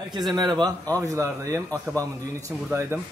Herkese merhaba. Avcılardayım. Akrabamın düğünü için buradaydım.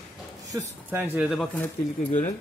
Şu pencerede bakın hep birlikte görün.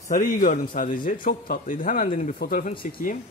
Sarıyı gördüm sadece. Çok tatlıydı. Hemen dedim bir fotoğrafını çekeyim.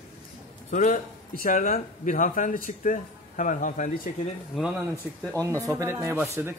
Sonra içeriden bir hanımefendi çıktı. Hemen hanımefendiyi çekelim. Nurhan Hanım çıktı. Onunla sohbet etmeye başladık.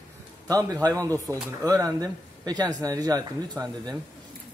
Tam bir hayvan dostu olduğunu öğrendim. Ve kendisinden rica ettim. Lütfen dedim.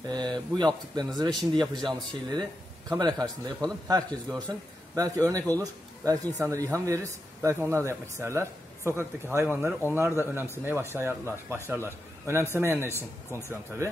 "eee, bu yaptıklarınızı ve şimdi yapacağımız şeyleri kamera karşısında yapalım. Herkes görsün. Belki örnek olur. Belki insanlara ilham veririz. Belki onlar da yapmak isterler. Sokaktaki hayvanları onlar da önemsemeye başlarlar. başlarlar. Önemsemeyenler için konuşuyorum tabii.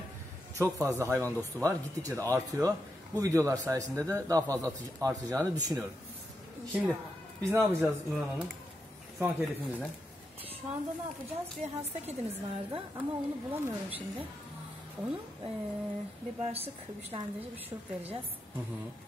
Çok fazla hayvan dostu var. Gittikçe de artıyor. Bu videolar sayesinde de daha fazla artacağını düşünüyorum. Şimdi biz ne yapacağız Nurhan Hanım? Şu anki hedefimiz ne? Şu anda ne yapacağız? Bir hasta kedimiz vardı ama onu bulamıyorum şimdi. Onu eee, bir bağırsak güçlendirici bir şurup vereceğiz.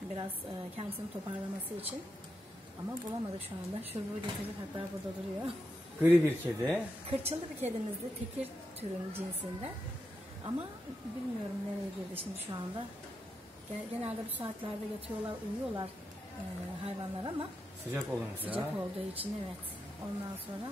Biraz eee, kendisini toparlaması için. Ama bulamadık şu anda. Şurubu getirip hatta burada duruyor. Gri bir kedi. Kırçıllı bir kedimizdi. Tekir türün cinsinde. Ama bilmiyorum nereye girdi şimdi şu anda. Ge- Genelde bu saatlerde yatıyorlar, uyuyorlar eee, hayvanlar ama Sıcak olunca. Sıcak olduğu için evet. Ondan sonra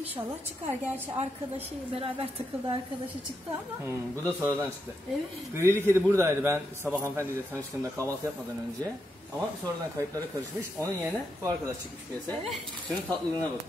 inşallah çıkar. Gerçi arkadaşı beraber takıldı arkadaşı çıktı ama Hmm, bu da sonradan çıktı. evet. Grili kedi buradaydı. Ben sabah hanımefendiyle tanıştığımda kahvaltı yapmadan önce. Ama sonradan kayıplara karışmış. Onun yerine bu arkadaş çıkmış piyasaya. Şunun tatlılığına bakın.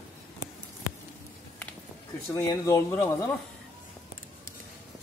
Kırçılın yerini doğrulduramaz ama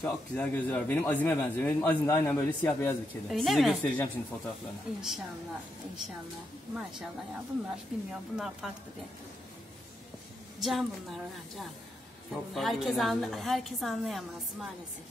çok güzel gözleri var. Benim Azim'e benziyor. Benim Azim de aynen böyle siyah beyaz bir kedi. Öyle Size mi? göstereceğim şimdi fotoğraflarını. İnşallah, inşallah. Maşallah ya bunlar bilmiyorum bunlar farklı bir can bunlar ha can. Çok farklı herkes anla, var. herkes anlayamaz maalesef.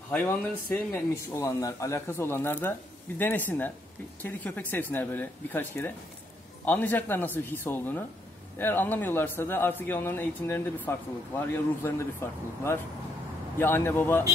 Hayvanları sevmemiş olanlar, alakası olanlar da bir denesinler. Bir kedi köpek sevsinler böyle birkaç kere. Anlayacaklar nasıl bir his olduğunu. Eğer anlamıyorlarsa da artık ya onların eğitimlerinde bir farklılık var ya ruhlarında bir farklılık var. Ya anne baba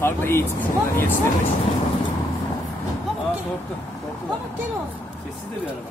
farklı eğitmiş onları yetiştirmiş. Aa gel, korktu. Korktular. Pamuk gel oğlum. Sessiz de bir araba.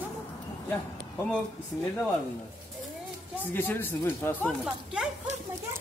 Pamuk. Gel. Pamuk isimleri de var bunların. Evet, gel, Siz geçebilirsiniz buyurun rahatsız olmayın. Korkma, gel korkma gel.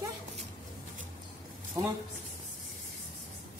Gel. Pamuk.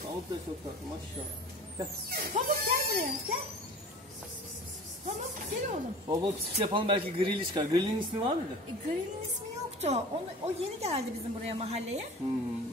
Pamuk da çok tatlı maşallah. Gel. Pamuk gel buraya gel. Pamuk gel oğlum. Bol pis yapalım belki Grili çıkar. Grili'nin ismi var mıydı? E, Grill'in ismi yoktu. Onu, o yeni geldi bizim buraya mahalleye. Hmm.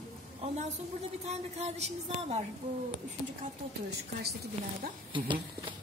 Ondan sonra burada bir tane bir kardeşimiz daha var. Bu üçüncü katta oturuyor şu karşıdaki binada.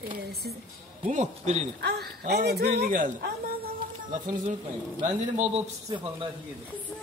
Ee, siz... Bu mu? Grili. Ah Aa, evet Grili o. geldi. Aman aman aman. Lafınızı unutmayın. Ben dedim bol bol pis pis yapalım belki gelir. Kızım.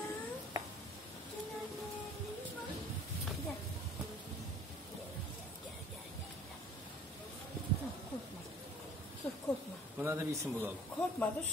Buna da bir isim bulalım. Korkma dur.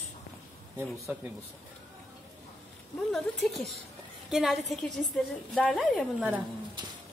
Ne bulsak ne bulsak. Bunun adı tekir. Genelde tekir cinsleri derler ya bunlara.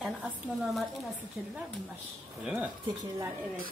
Yani aslında normal en asıl kediler bunlar. Öyle mi? Tekirler evet.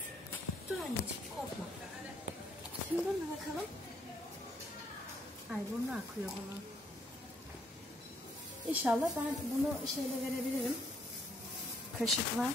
Dur anneciğim korkma. Şimdi bununla bakalım. Ay burnu akıyor bunun. İnşallah ben bunu şeyle verebilirim. Kaşıkla.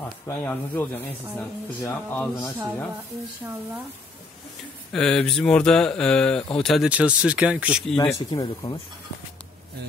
Artık ben yardımcı olacağım. Ensesinden Ay, tutacağım. inşallah, Ağzını açacağım. İnşallah, inşallah. Ee, bizim orada e, otelde çalışırken küçük Ben iğne, çekeyim öyle konuş. e,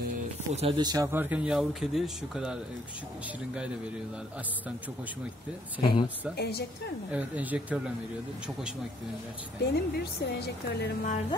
otelde şey yaparken yavru kedi şu kadar e, küçük şırıngayla veriyorlar. Asistan çok hoşuma gitti. Selam asistan. Enjektör mü? Evet enjektörle veriyordu. Çok hoşuma gitti benim gerçekten. Benim bir sürü enjektörlerim vardı.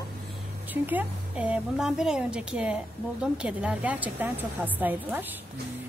Çünkü e, bundan bir ay önceki bulduğum kediler gerçekten çok hastaydılar.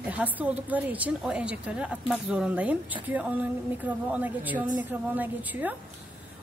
E, hasta oldukları için o enjektörleri atmak zorundayım. Çünkü onun mikrobu ona geçiyor, onun mikrobu ona geçiyor.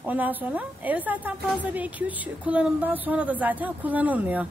Ondan sonra ev zaten fazla bir 2-3 kullanımdan sonra da zaten kullanılmıyor.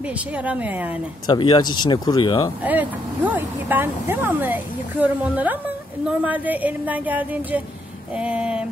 Bir işe yaramıyor yani. Tabii ilaç içine kuruyor. Evet, yok ben devamlı yıkıyorum onları ama normalde elimden geldiğince e, e,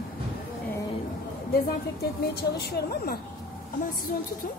dezenfekte etmeye çalışıyorum ama ama siz onu tutun.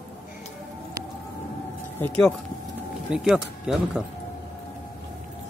Pek yok. Pek yok. Gel bakalım.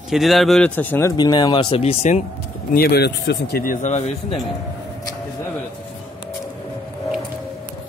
Kediler böyle taşınır. Bilmeyen varsa bilsin. Niye böyle tutuyorsun kediye zarar veriyorsun demiyor. Kediler böyle taşınır.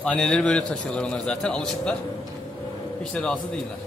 Anneleri böyle taşıyorlar onları zaten. Alışıklar. Hiç de rahatsız değiller.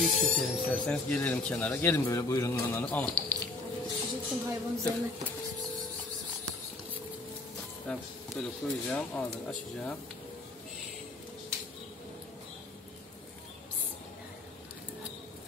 Bir çekelim isterseniz. Gelelim kenara. Gelin böyle buyurun Nurhan Hanım. Ama hayvanın üzerine. Ben böyle koyacağım. Ağzını açacağım.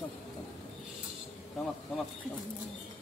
Tamam tamam. Tamam tamam.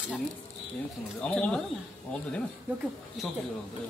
tamam. Elini- Benim tırmalıyor. Ama Tırmalı oldu. Oldu değil mi? Yok yok. Çok bitti. güzel oldu. Evet.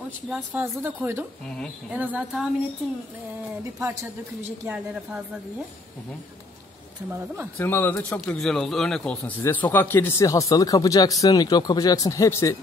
Onun için biraz fazla da koydum. Hı hı. En azından tahmin ettim e, bir parça dökülecek yerlere fazla diye. Tırmaladı mı? Tırmaladı. Çok da güzel oldu. Örnek olsun size. Sokak kedisi hastalık kapacaksın, mikrop kapacaksın. Hepsi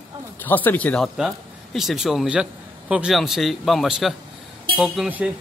hasta bir kedi hatta. Hiç de bir şey olmayacak. Korkacağımız şey bambaşka. Korktuğumuz şey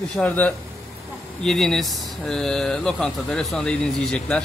dışarıda yediğiniz e, lokantada, restoranda yediğiniz yiyecekler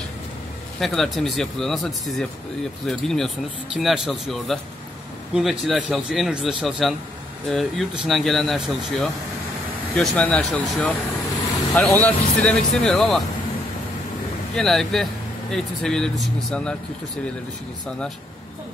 ne kadar temiz yapılıyor, nasıl titiz yap- yapılıyor bilmiyorsunuz. Kimler çalışıyor orada? Gurbetçiler çalışıyor, en ucuza çalışan, e, yurt dışından gelenler çalışıyor, göçmenler çalışıyor. Hani onlar pis de demek istemiyorum ama genellikle eğitim seviyeleri düşük insanlar, kültür seviyeleri düşük insanlar.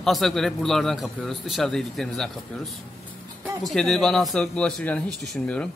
Hastalıkları hep buralardan kapıyoruz, dışarıda yediklerimizden kapıyoruz. Bu Gerçekten kedi öyle. bana hastalık bulaştıracağını hiç düşünmüyorum.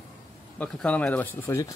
Bakın kanamaya da başladı ufacık.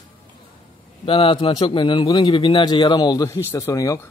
Ben hayatımdan çok memnunum. Bunun gibi binlerce yaram oldu. Hiç de sorun yok.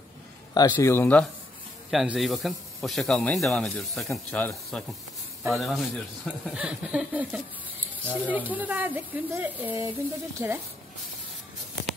Her şey yolunda. Kendinize iyi bakın. Hoşça kalmayın. Devam ediyoruz. Sakın çağrı. Sakın. Daha devam ediyoruz. Şimdilik bunu verdik. Günde e, günde bir kere.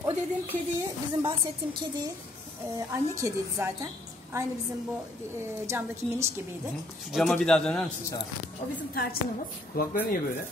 O dediğim kediyi, bizim bahsettiğim kediyi e, anne kediydi zaten. Aynı bizim bu e, camdaki miniş gibiydi. Şu cama bir daha döner misin Çağrı? O bizim tarçınımız. Kulakları niye böyle?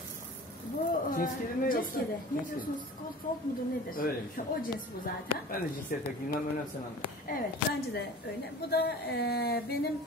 Bu e, Cins kedi mi cins yoksa? kedi. Ne diyorsunuz? Goldfold mudur nedir? Öyle bir şey. O cins bu zaten. Ben de cinsiyet bilmem. Önemsemem. Evet bence de öyle. Bu da e, benim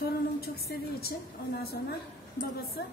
torunum çok istediği için ondan sonra babası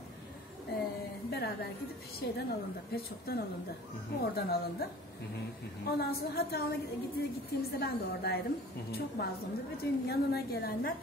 e, beraber gidip şeyden alındı. Pet Shop'tan alındı. Bu oradan alındı. Ondan sonra hatta ona gitti- gittiğimizde ben de oradaydım. Çok mazlumdu. Bütün yanına gelenler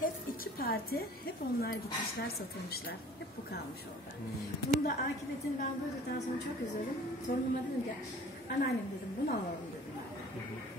hep iki parti, hep onlar gitmişler, satılmışlar. Hep bu kalmış orada. Bunu da akıbetini ben duyduktan sonra çok üzüldüm. Torunuma dedim ki, anneannem dedim, bunu alalım dedim.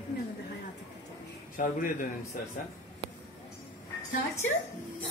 İnanın bir hayatı kurtarır. Çağrı buraya dönelim istersen. Tarçın?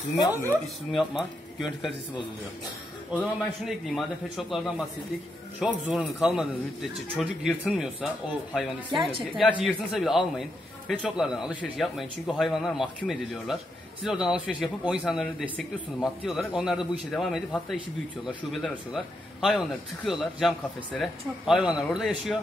Zoom yapmıyor. Hiç zoom yapma. Görüntü kalitesi bozuluyor. O zaman ben şunu ekleyeyim. Madem pet shoplardan bahsettik. Çok zorunlu kalmadığınız müddetçe çocuk yırtınmıyorsa o hayvan istemiyor. Gerçekten. Gerçi yırtınsa bile almayın. Pet shoplardan alışveriş yapmayın. Çünkü o hayvanlar mahkum ediliyorlar. Siz oradan alışveriş yapıp o insanları destekliyorsunuz maddi olarak. Onlar da bu işe devam edip hatta işi büyütüyorlar. Şubeler açıyorlar. Hayvanları tıkıyorlar cam kafeslere. Çok Hayvanlar orada yaşıyor.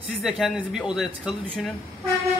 Siz de kendinizi bir odaya tıkalı düşünün.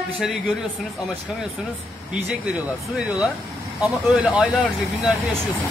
Dışarıyı görüyorsunuz ama çıkamıyorsunuz. Yiyecek veriyorlar, su veriyorlar. Ama öyle aylarca, günlerce yaşıyorsunuz.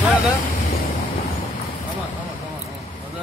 Sonra da...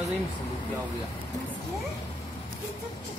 Nazar değmişsin bu yavruya.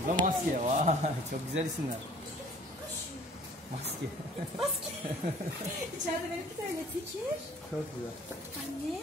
Ve maske. Vay, çok güzel isimler. Maske. İçeride benimki de öyle fikir. çok güzel. Anne,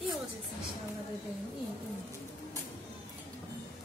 iyi olacaksın inşallah bebeğim. İyi, iyi.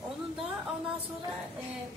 Onun da ondan sonra e,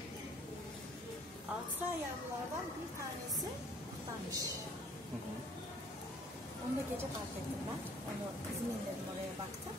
altı ay yavrulardan bir tanesi kurtarmış. Onu da gece fark ettim ben. Onu kızım indirdim oraya baktım.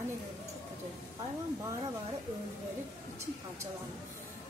Anne dedim çok kötü. Hayvan bağıra bağıra öldü böyle içim parçalandı.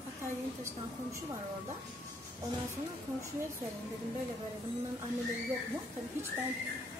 Hatta yeni taşınan komşu var orada. Ondan sonra komşuya söyledim dedim böyle böyle dedim, bunların anneleri yok mu? Tabii hiç ben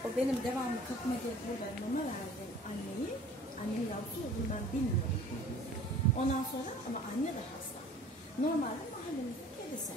o benim devamlı kapıma gelip burada mama verdiğim anneyi annenin yavrusu olduğunu ben bilmiyorum. Ondan sonra ama anne de hasta. Normalde mahallenin kedisi.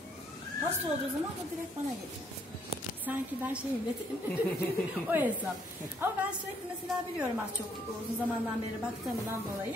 Hasta olduğu zaman da direkt bana geliyor. Sanki ben şeyim o hesap. Ama ben sürekli mesela biliyorum az çok uzun zamandan beri baktığımdan dolayı.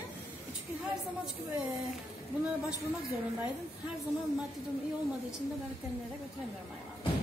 Çünkü her zaman çünkü e, buna başvurmak zorundaydım. Her zaman maddi durum iyi olmadığı için de ben veterinere götüremiyorum hayvanları.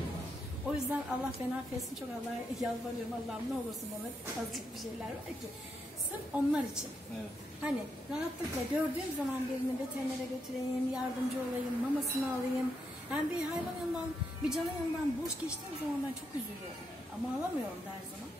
O yüzden Allah beni affetsin çok Allah'a yalvarıyorum Allah'ım ne olursun bana azıcık bir şeyler ver ki. Sırf onlar için. Evet. Hani rahatlıkla gördüğüm zaman birini veterinere götüreyim, yardımcı olayım, mamasını alayım. Yani bir hayvan yanından, bir canın yanından boş geçtiğim zaman ben çok üzülüyorum. Ama alamıyorum da her zaman.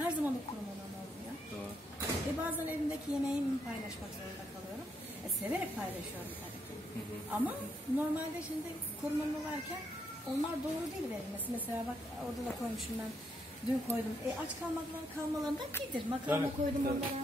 Her zaman o kurumamam olmuyor. Doğru. Ve bazen evimdeki yemeğimi paylaşmak zorunda kalıyorum. E, severek paylaşıyorum tabii ki. Ama normalde şimdi korumamı varken onlar doğru değil verilmesi. Mesela bak orada da koymuşum ben. Dün koydum. E, aç kalmaklar kalmalarından iyidir. Makarna Tabii, koydum tabii. onlara.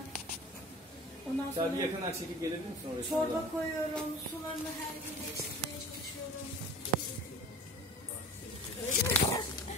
Ondan sonra bir yakından çekip gelebilir misin oraya? çorba koyuyorum. Sularını her gün değiştirmeye çalışıyorum.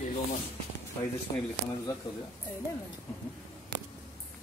Belli olmaz. Paylaşmayabilir. Kamera uzak kalıyor. Öyle mi?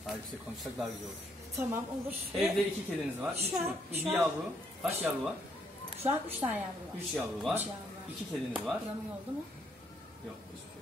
Daha yüksek konuşsak daha güzel olur. Tamam olur. Evde iki kediniz var. Üç Şu an- mü? şu Bir an- yavru. Kaç yavru var? Şu an üç tane yavru var. Üç yavru var. Üç yavru var. İki kediniz var. Buranın oldu mu? Yok hiçbir şey.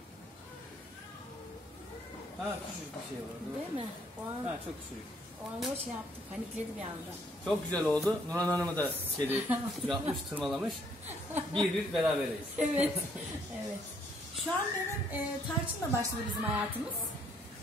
Ha küçücük bir şey var. Değil mi? O an, Ha çok küçücük. o an o şey yaptı. Panikledi bir anda. Çok güzel oldu. Nurhan Hanım'ı da kedi yapmış, tırmalamış. Bir bir beraberiz. Evet. evet. Şu an benim e, tarçınla başladı bizim hayatımız.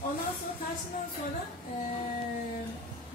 Ondan sonra tarçından sonra e,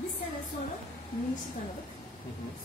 bir sene sonra Miniş'i tanıdık.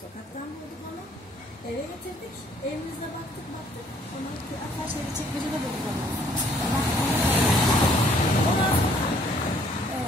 Sokaktan bulduk onu. Eve getirdik. Evimizde baktık baktık. Ondan sonra hatta şeyde çekmecede bulduk onu. Ondan sonra e,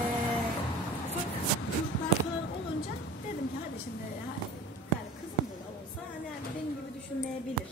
ufak çocuklar falan olunca dedim ki hadi şimdi ha- yani kızım da olsa hani benim gibi düşünmeyebilir.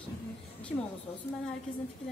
Kim olursa olsun ben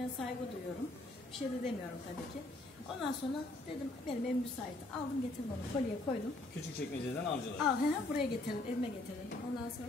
fikirlerine saygı duyuyorum. Bir şey de demiyorum tabii ki. Ondan sonra dedim benim evim müsait. Aldım getirdim onu kolye koydum. Küçük çekmeceden avcılar. Al he, he, buraya getirin evime getirin. Ondan sonra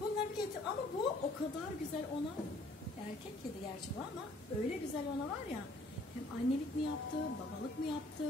bunları getir ama bu o kadar güzel ona erkek kedi gerçi bu ama öyle güzel ona var ya hem annelik mi yaptı, babalık mı yaptı,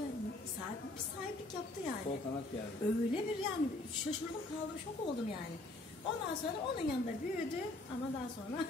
sahip, bir sahiplik yaptı yani. Sol kanat geldi. Öyle bir yani şaşırdım kaldım şok oldum yani. Ondan sonra onun yanında büyüdü ama daha sonra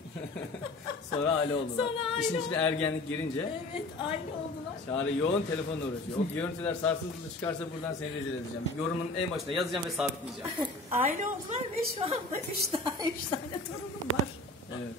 Sonra aile oldular. Sonra aile İşin içine ergenlik girince evet aile oldular. Çağrı yoğun telefonla uğraşıyor. O görüntüler sarsıntılı çıkarsa buradan seni rezil edeceğim. Yorumun en başına yazacağım ve sabitleyeceğim. Aile oldular ve şu anda üç tane, üç tane torunum var. Evet.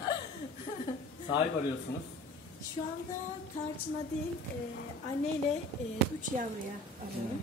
Sahip arıyorsunuz. Şu anda tarçına değil, e, anneyle e, üç yavruya arıyorum.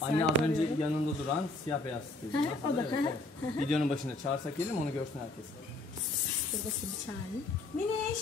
Anne az önce yanında duran siyah beyaz kedi. O da, Evet, evet. Videonun başında çağırsak gelir mi onu görsün herkes. Bir çağırayım. Miniş!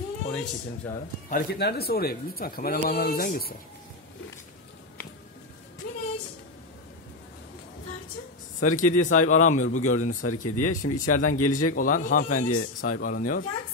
Miniş! Orayı çekelim Çağrı. Hareket neredeyse oraya. Lütfen kameramanlar özen göster. Miniş! Tarçın! Sarı kediye sahip aranmıyor bu gördüğünüz sarı kediye. Şimdi içeriden gelecek olan hanımefendiye sahip aranıyor. Yaks!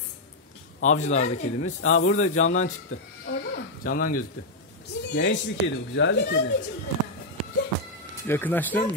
Avcılarda kedimiz. Aa burada camdan çıktı. Orada mı? Camdan gözüktü. Genç bir kedi bu. Güzel bir kedi. Yakınlaştırır mı?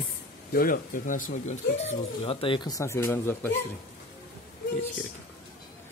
Yok yok yakınlaştırma görüntü kalitesi bozuluyor. Hatta yakınsan şöyle ben uzaklaştırayım. Hiç gerek yok.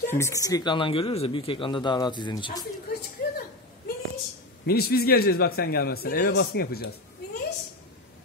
Şimdi biz küçük ekrandan görüyoruz ya büyük ekranda daha rahat izlenecek. Aslında yukarı çıkıyor da. Miniş! Miniş biz geleceğiz bak sen gelmezsen. Eve baskın yapacağız. Miniş!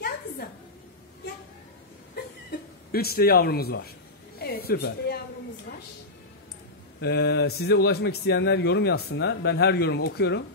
Gel kızım. Gel. Üç de yavrumuz var. Evet, Süper. üç de yavrumuz var. Ee, size ulaşmak isteyenler yorum yazsınlar. Ben her yorumu okuyorum.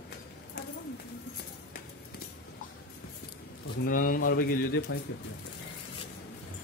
Bakın Nurhan Hanım araba geliyor diye panik yapıyor.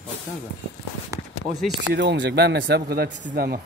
Baksanıza. Oysa hiçbir şey de olmayacak. Ben mesela bu kadar titizlenmem.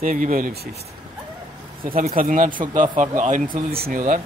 Sevgi böyle bir şey işte. İşte tabii kadınlar çok daha farklı, ayrıntılı düşünüyorlar.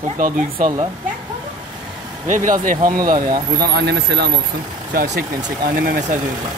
Çok daha duygusallar. Ve biraz evhamlılar ya. Buradan anneme selam olsun. Çağır çek beni çek. Anneme mesaj vereceğim.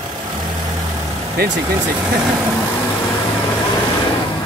Beni çek beni çek.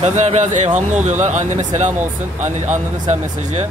Kadınlar biraz evhamlı oluyorlar. Anneme selam olsun. Anne anladın sen mesajı.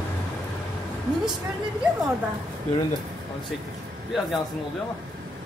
Miniş görünebiliyor mu orada? Göründü. Onu çektik. Biraz yansıma oluyor ama.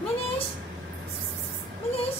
Miniş! Miniş!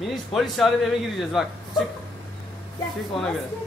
Miniş polis çağırıp eve gireceğiz bak. Çık. Gel. Çık ona göre. Bir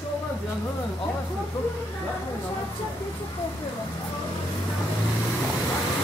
şey olmaz ya. Allah aşkına çok yapmayın ama.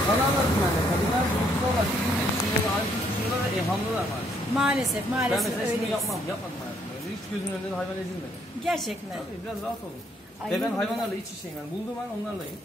Bana anlattım ben de. Kadınlar duygusallar. Çünkü düşünüyorlar. Aynı düşünüyorlar ve evhamlılar maalesef. Maalesef, Ben maalesef mesela şimdi öyleyiz. yapmam. Yapmadım hayatımda. Öyle Hiç gözümün önünde de hayvan ezilmedi. Gerçekten. Tabii biraz rahat olun. Ay, Ve ben hayvanlarla iç içeyim yani. Bulduğum an onlarlayım.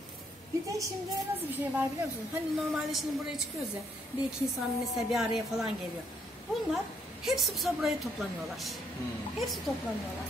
Bir de şimdi nasıl bir şey var biliyor musun? Hani normalde şimdi buraya çıkıyoruz ya. Bir iki insan mesela bir araya falan geliyor. Bunlar hepsi bu buraya toplanıyorlar. Hmm. Hepsi toplanıyorlar.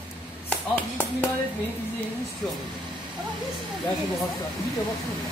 Aa hiç müdahale etmeyin. İzleyin. Hiç şey olmadı. Ama niçin Gerçi bu hasta. Video baksana. ya.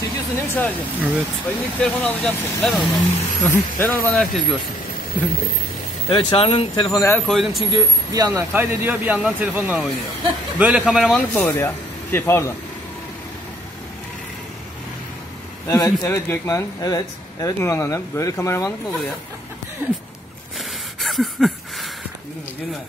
Çekiyorsun değil mi Şahin'cim? Evet. Elimdeki telefonu alacağım seni. Ver onu bana. Ver onu bana herkes görsün. Evet Çağrı'nın telefonu el koydum çünkü bir yandan kaydediyor bir yandan telefonla oynuyor. Böyle kameramanlık mı olur ya? Şey pardon. Evet, evet Gökmen. Evet. Evet Nurhan Hanım. Böyle kameramanlık mı olur ya? gülme, gülme.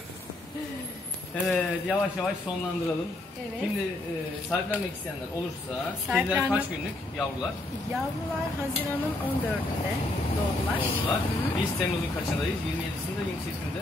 Evet, yavaş yavaş sonlandıralım. Evet. Şimdi e, sahiplenmek isteyenler olursa, kediler Sahiplenmek- kaç günlük yavrular? Yavrular Haziran'ın 14'ünde doğdular. Oldular. Biz Temmuz'un kaçındayız? 27'sinde, 28'inde.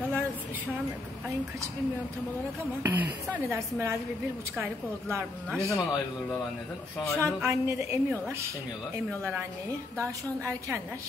Valla şu an ayın kaçı bilmiyorum tam olarak ama zannedersin herhalde bir, bir buçuk aylık oldular bunlar. Ne zaman ayrılırlar anneden? Şu an, Şu an anne de emiyorlar. Emiyorlar. Emiyorlar anneyi. Daha şu an erkenler.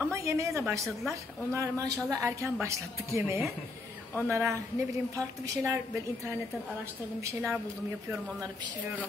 Ama yemeğe de başladılar. Onlar maşallah erken başlattık yemeğe. Onlara ne bileyim farklı bir şeyler böyle internetten araştırdım bir şeyler buldum yapıyorum onları pişiriyorum.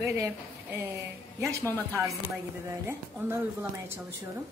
Böyle e, yaş mama tarzında gibi böyle. Onları uygulamaya çalışıyorum.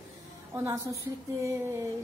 Ondan sonra sürekli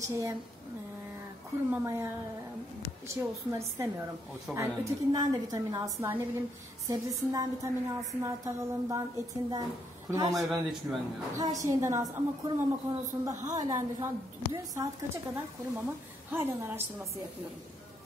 şeye e, kuru mamaya şey olsunlar istemiyorum. O çok yani önemli. ötekinden de vitamin alsınlar. Ne bileyim sebzesinden vitamin alsınlar, tahılından, etinden. Kuru mamaya ben de hiç güvenmiyorum. Her şeyinden az ama kuru mama konusunda halen de şu an dün saat kaça kadar kuru mama halen araştırması yapıyorum.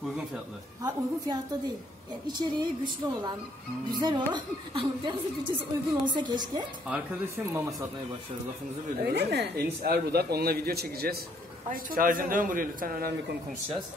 Uygun fiyatlı. Ha, uygun fiyatta değil. Yani içeriği güçlü olan, güzel olan ama biraz da bütçesi uygun olsa keşke. Arkadaşım mama satmaya başladı. Lafınızı bölüyorum. Öyle mi? Enis Erbudak. Onunla video çekeceğiz. Ay çok güzel. dön buraya lütfen. Önemli bir konu konuşacağız.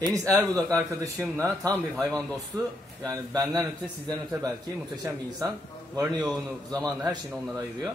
Enis Erbudak arkadaşımla tam bir hayvan dostu. Yani benden öte, sizden öte belki muhteşem bir insan. Varını yoğunu, zamanla her şeyini onlara ayırıyor.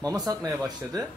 Mama satmaya başladı.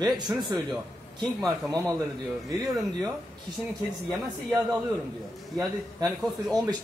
Ve şunu söylüyor. King marka mamaları diyor veriyorum diyor. Kişinin kedisi yemezse iade alıyorum diyor. İade yani koskoca 15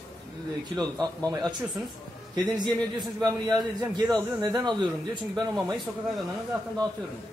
kiloluk a- mamayı açıyorsunuz. Kediniz yemiyor diyorsunuz ki ben bunu iade edeceğim. Geri alıyor. Neden alıyorum diyor. Çünkü ben o mamayı sokak hayvanlarına zaten dağıtıyorum diyor.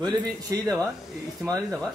Böyle bir şeyi de var, e, ihtimali de var.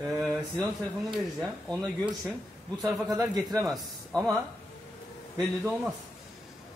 Ee, size onun telefonunu vereceğim. Onunla görüşün. Bu tarafa kadar getiremez. Ama belli de olmaz.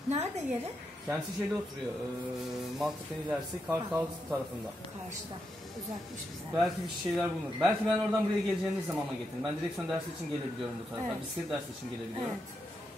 Nerede yeri? Kendisi şeyde oturuyor. E, Maltepe'nin ilerisi Kartal tarafında. Karşıda. Uzakmış güzel. Belki bir şeyler bulunur. Belki ben oradan buraya geleceğiniz zaman ama getirin. Ben direksiyon dersi için gelebiliyorum bu tarafa. Evet. Bisiklet dersi için gelebiliyorum. Evet.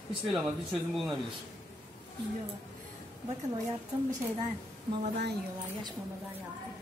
Hiç belli olmaz. Bir çözüm bulunabilir. Yiyorlar. Bakın o yaptığım bir şeyden, mamadan yiyorlar. Yaş mamadan yaptım.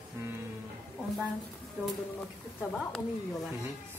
Ondan doldurdum o küçük tabağı, onu yiyorlar.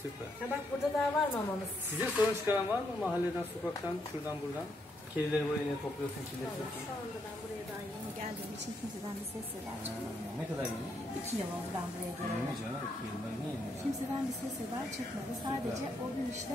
Süper. Ha bak burada daha var mamamız. Size sorun çıkaran var mı mahalleden, sokaktan, şuradan buradan? Kedileri buraya niye topluyorsun, kirletiyorsun? Şu anda ben buraya daha yeni geldiğim için kimseden bir ses seda çıkmadı. Ne kadar yeni? İki yıl oldu ben buraya geleli. Yeni canım. Ben niye yeni ya? Kimseden bir ses seda çıkmadı. Sadece o gün işte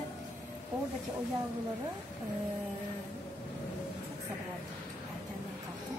oradaki o yavruları eee çok sabah. Erkenden kalktım.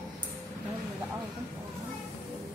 Yavruları aldım. Oradan koydum.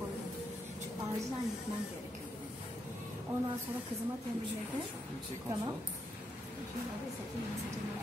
koydum. Çünkü acilen gitmem gerekiyor. Ondan sonra kızıma temizledim. Tamam.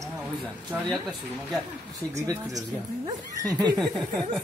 Ha, o yüzden. Çağrı yaklaş o zaman gel. Şey gıybet kuruyoruz gel.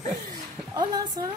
Ondan sonra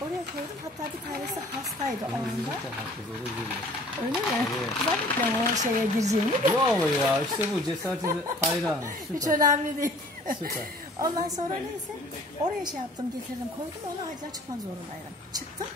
oraya koydum. Hatta bir tanesi hastaydı o anda. Öyle mi? Zannetmiyorum o şeye gireceğini. Bravo ya işte bu cesaretinize hayranım. Hiç Süper. önemli değil. Süper. Ondan sonra neyse oraya şey yaptım getirdim koydum ona acil çıkmak zorundaydım. Çıktım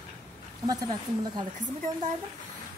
ama tabii aklım bunda kaldı. Kızımı gönderdim.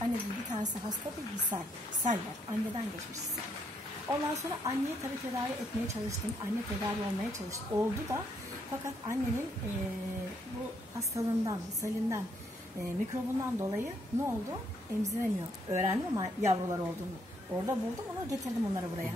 Anne dedi bir tanesi hasta bir ishal. İshal var. Anneden geçmiş ishal. Ondan sonra anneyi tabii tedavi etmeye çalıştım. Anne tedavi olmaya çalıştı. Oldu da fakat annenin eee, bu hastalığından, ishalinden, eee, mikrobundan dolayı ne oldu? Emziremiyor. Öğrendim ama yavrular olduğunu. Orada buldum onu getirdim onları buraya.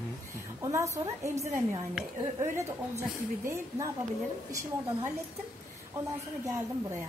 Ondan sonra emziremiyor anne. Öyle de olacak gibi değil. Ne yapabilirim? İşimi oradan hallettim. Ondan sonra geldim buraya.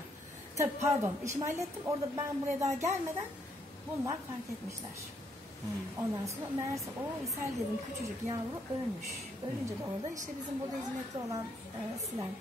Tabii pardon işimi hallettim. Orada ben buraya daha gelmeden bunlar fark etmişler. Ondan sonra meğerse o ishal dedim küçücük yavru ölmüş. Ölünce de orada işte bizim burada hizmetli olan e, Silen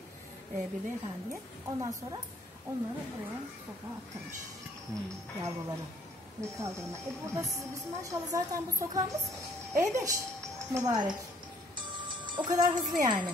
e, bir beyefendiye ondan sonra onları buraya sokağa attırmış. Yavruları ve kaldırma. E burada siz, bizim maşallah zaten bu sokağımız E5 mübarek. O kadar hızlı yani.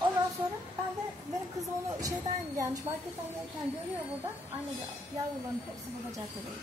Ondan sonra ben de benim kızım onu şeyden gelmiş marketten gelirken görüyor burada. Anne yavruların hepsi burada caddedeydi.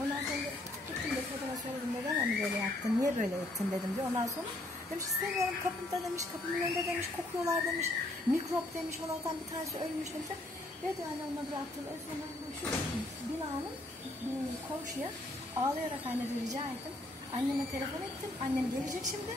Ondan sonra gittim de kadına sordum neden hani böyle yaptın, niye böyle ettin dedim diyor. Ondan sonra demiş istemiyorum kapımda demiş, kapımın önünde demiş, kokuyorlar demiş, mikrop demiş, onlardan bir tanesi ölmüş demiş. Ve diyor anne onunla bıraktım. Sonunda şu binanın bir komşuya ağlayarak annede rica ettim. Anneme telefon ettim, annem gelecek şimdi.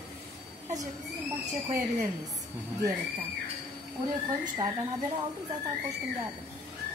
Hacı bizim bahçeye koyabilir miyiz? diyerekten. Oraya koymuşlar. Ben haberi aldım zaten koştum geldim.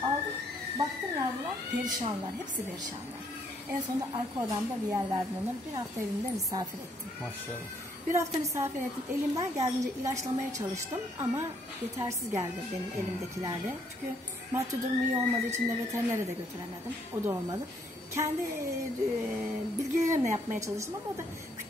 Aldım. Baktım yavrular perişanlar. Hepsi perişanlar. En sonunda arka odamda bir yer verdim onları. Bir hafta evimde misafir ettim. Maşallah. Bir hafta misafir ettim. Elimden geldiğince ilaçlamaya çalıştım ama yetersiz geldi benim elimdekilerle. Çünkü maddi durumu iyi olmadığı için de veterinere de götüremedim. O da olmadı. Kendi e, e, bilgilerimle yapmaya çalıştım ama o da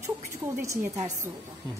çok küçük olduğu için yetersiz oldu.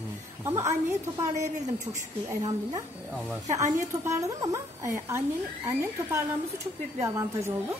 Ama anneyi toparlayabildim çok şükür elhamdülillah. Allah Ya anneyi toparladım ama e, annenin annem toparlanması çok büyük bir avantaj oldu.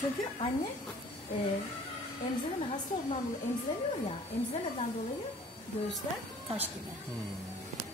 Çünkü anne e, emzireme hasta olduğundan dolayı emziremiyor ya. Emziremeden dolayı göğüsler taş gibi.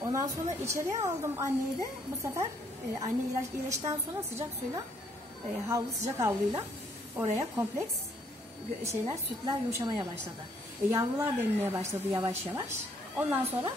Ondan sonra içeriye aldım anneyi de bu sefer e, anne ilaç iyileştikten sonra sıcak suyla e, havlu sıcak havluyla oraya kompleks şeyler sütler yumuşamaya başladı. E, yavrular da emmeye başladı yavaş yavaş. Ondan sonra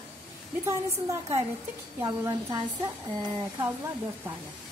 bir tanesini daha kaybettik. Yavruların bir tanesi e, kaldılar dört tane.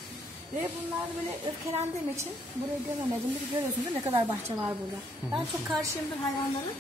Ve bunlar böyle öfkelendiğim için burayı göremedim. Bir görüyorsunuz ne kadar bahçe var burada. Ben çok karşıyımdır hayvanların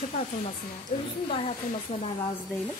çöpe atılmasına. Ölüsünün dahi atılmasına ben razı değilim.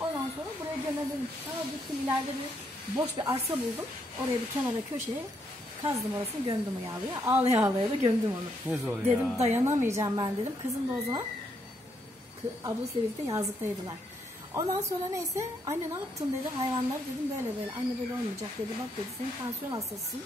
Ondan sonra buraya gömelim. Ha gittim ileride bir boş bir arsa buldum. Oraya bir kenara köşeye kazdım orasını gömdüm o yavruya. Ağlaya ağlaya da gömdüm onu. Ne zor ya. Dedim dayanamayacağım ben dedim. Kızım da o zaman ablasıyla birlikte yazlıktaydılar. Ondan sonra neyse anne ne yaptın? dedi. Hayvanlar dedim böyle böyle. Anne böyle olmayacak. dedi. Bak dedi senin tansiyon hastasısın.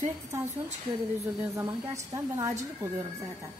Sürekli tansiyon çıkıyor dedi üzüldüğün zaman. Gerçekten ben acillik oluyorum zaten.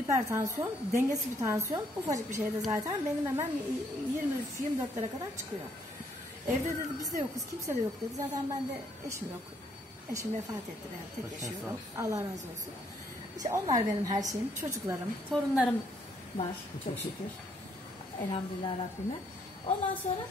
Hipertansiyon dengesiz bir tansiyon ufacık bir şeyde zaten benim hemen 23-24'lere kadar çıkıyor. Evde dedi biz de yokuz kimse de yok dedi. Zaten ben de eşim yok. Eşim vefat etti ben tek yaşıyorum. Allah razı olsun. İşte onlar benim her şeyim çocuklarım torunlarım var çok şükür. Elhamdülillah Rabbime. Ondan sonra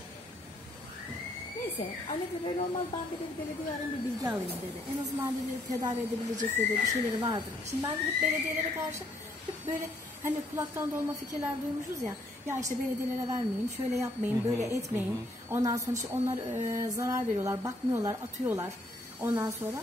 neyse anne de böyle olmaz ben bir de belediye arayayım bir bilgi alayım dedi. En azından dedi tedavi edebilecek dedi bir şeyleri vardır. Şimdi ben de hep belediyelere karşı hep böyle hani kulaktan dolma fikirler duymuşuz ya. Ya işte belediyelere vermeyin, şöyle yapmayın, böyle etmeyin. Ondan sonra işte onlar e, zarar veriyorlar, bakmıyorlar, atıyorlar. Ondan sonra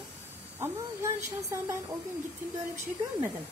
ama yani şahsen ben o gün gittiğimde öyle bir şey görmedim.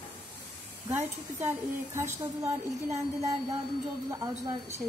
Gayet çok güzel e, karşıladılar, ilgilendiler, yardımcı oldular. Avcılar şey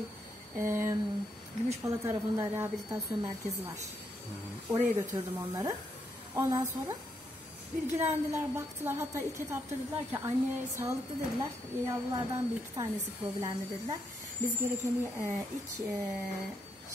e, Gümüşpala tarafında rehabilitasyon merkezi var. Oraya götürdüm onları. Ondan sonra ilgilendiler, baktılar. Hatta ilk etapta dediler ki anne sağlıklı dediler. Yavrulardan bir iki tanesi problemli dediler. Biz gerekeni e, ilk e,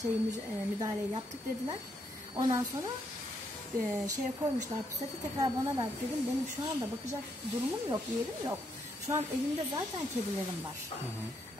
şey e, müdahaleyi yaptık dediler. Ondan sonra e, şeye koymuşlar puseti tekrar bana ver dedim. Benim şu anda bakacak durumum yok, yerim yok. Şu an elimde zaten kedilerim var.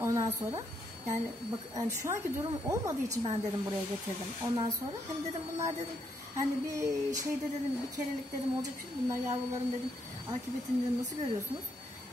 Ondan sonra yani bak yani şu anki durum olmadığı için ben dedim buraya getirdim. Ondan sonra hani dedim bunlar dedim hani bir şeyde dedim bir kerelik dedim olacak şey bunlar yavrularım dedim akıbetini dedim nasıl görüyorsunuz?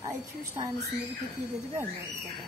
Ay iki üç tanesini dedi pek iyi dedi görmüyoruz dedi.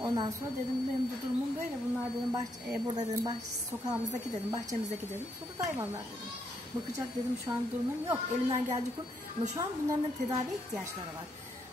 Ondan sonra dedim benim bu durumum böyle bunlar dedim bahçe, e, burada dedim bahçe, sokağımızdaki dedim bahçemizdeki dedim sokak hayvanlar dedim. Bakacak dedim şu an durumum yok. Elimden gelecek. Ama şu an bunların da tedavi ihtiyaçları var.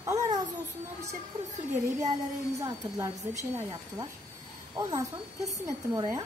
Allah razı olsunlar işte prosedür gereği bir yerlere imza attırdılar bize bir şeyler yaptılar. Ondan sonra teslim ettim oraya.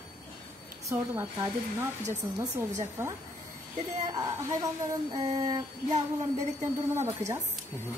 Sordum hatta dedim ne yapacaksınız nasıl olacak falan. Dedi eğer hayvanların e, yavruların bebeklerin durumuna bakacağız.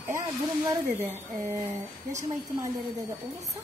Eğer durumları dedi e, yaşama ihtimalleri dedi olursa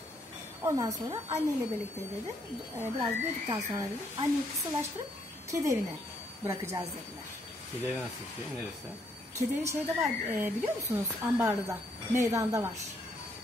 ondan sonra anneyle birlikte dedi e, biraz büyüdükten sonra dedi anneyi kısırlaştırıp kedi evine bırakacağız dediler. Gidelim nasıl bir şey? Neresi? Kedi evi şeyde var e, biliyor musunuz? Ambarlı'da, meydanda var.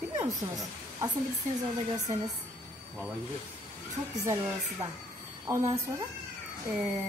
Bilmiyor musunuz? Aslında gitseniz orada görseniz. Vallahi gidiyoruz. Çok güzel orası da. Ondan sonra e,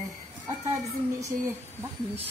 hatta bizim bir şeyi bak Miş.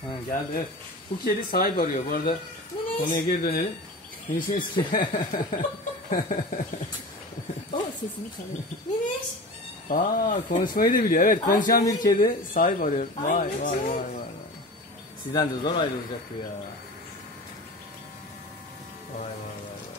Ha, geldi evet. Bu kedi sahip arıyor bu arada. Miniş. Konuya geri dönelim. Miniş'in eski. O sesini çalıyor. Miniş. Aa konuşmayı da biliyor. Evet konuşan bir kedi sahip arıyor. Vay vay Anneciğim. vay vay vay. Sizden de zor ayrılacak bu ya. Vay vay vay vay.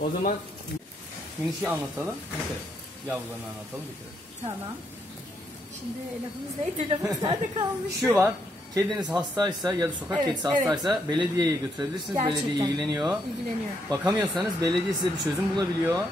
O zaman Miniş'i anlatalım. Bitirelim. Yavrularını anlatalım bitirelim. Tamam. Şimdi lafımız neydi? Lafımız nerede kalmış? Şu var. Kediniz hastaysa ya da sokak Evet, kedisi evet. hastaysa belediyeye götürebilirsiniz. Gerçekten. Belediye ilgileniyor. İlgileniyor. Bakamıyorsanız belediye size bir çözüm bulabiliyor.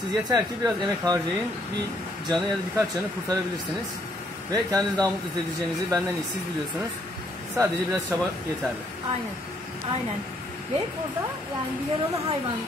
Siz yeter ki biraz emek harcayın. Bir canı ya da birkaç canı kurtarabilirsiniz. Ve kendinizi daha mutlu hissedeceğinizi benden iyi siz biliyorsunuz. Sadece biraz çaba yeterli. Aynen. Aynen. Ve burada yani bir yaralı hayvan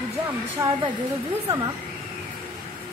bu cam dışarıda görüldüğü zaman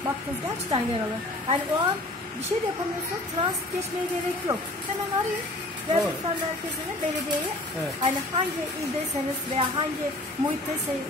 baktınız gerçekten yaralı. Yani o an bir şey de yapamıyorsunuz. Transit geçmeye gerek yok. Hemen arayın. Rehabilitasyon merkezine, belediyeye. Evet. Hani hangi ildeyseniz veya hangi muhitteyseniz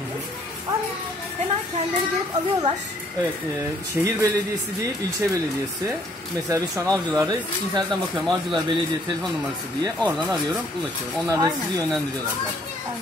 arayın. Hemen kendileri gelip alıyorlar. Evet, e, şehir belediyesi değil, ilçe belediyesi. Mesela biz şu an Avcılar'dayız. İnternetten bakıyorum Avcılar Belediye telefon numarası diye. Oradan arıyorum, ulaşıyorum. Onlar da Aynen. sizi yönlendiriyorlar zaten. Aynen.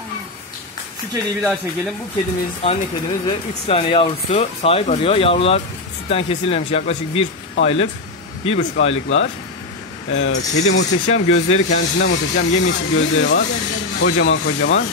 Aynen. Şu kediyi bir daha çekelim. Bu kedimiz, anne kedimiz ve 3 tane yavrusu sahip arıyor. Yavrular sütten kesilmemiş yaklaşık bir aylık, bir buçuk aylıklar. Ee, kedi muhteşem, gözleri kendisinden muhteşem, yemyeşil gözleri var. Kocaman kocaman.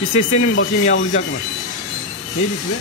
Bir seslenin bakayım yavlayacak mı? Neydi ismi?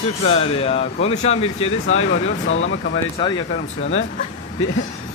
Süper ya. Konuşan bir kedi sahip arıyor. Sallama kamerayı çağır yakarım ışığını. Bir,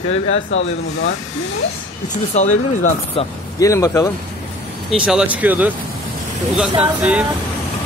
şöyle bir el sallayalım o zaman. Üçünü sallayabilir miyiz ben tutsam? Gelin bakalım. İnşallah çıkıyordur. Şöyle Uzaktan tutayım.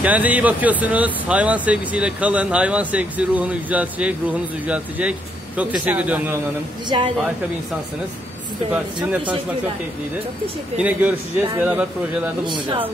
Kendinize iyi bakıyorsunuz. Hayvan sevgisiyle kalın. Hayvan sevgisi ruhunu yüceltecek, ruhunuzu yüceltecek. Çok teşekkür İnşallah. ediyorum Nurhan Hanım. Rica ederim. Harika bir insansınız. Siz de Süper. Sizinle tanışmak çok keyifliydi. Çok teşekkür Yine ederim. görüşeceğiz. Ben de. Beraber projelerde bulunacağız. İnşallah.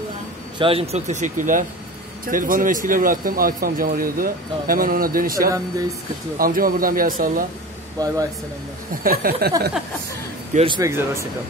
Şahacığım çok teşekkürler. Çok Telefonu meşgule bıraktım. Akif amcam arıyordu. Tamam. Hemen ona dönüş yap. Önemli değil sıkıntı yok. Amcama buradan bir el salla. Bay bay selamlar. Görüşmek üzere. Hoşçakal.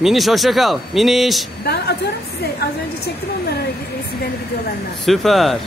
Miniş hoşça kal. Miniş. Ben atarım size. Az önce çektim onların resimlerini videolarını. Süper.